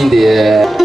いい。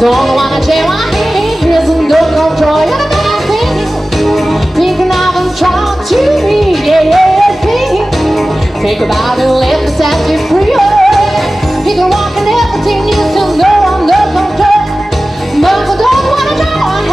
Don't wanna change my hand, there's no control. Know what I think? Of them trying to be, yeah, yeah, think. Think about it, let me set you free. Oh, you can walk in everything you still know I'm control. But I don't wanna join,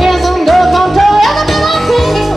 here's no control. Know what I think?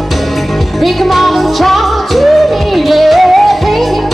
Them trying to be, yeah, think.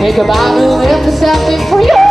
Think about it, let me set you free. Oh,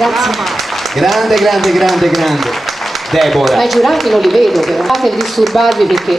Grazie. Grande, grande, grande, grande. Deborah. Ma i giurati non li vedo però. Fate disturbarvi perché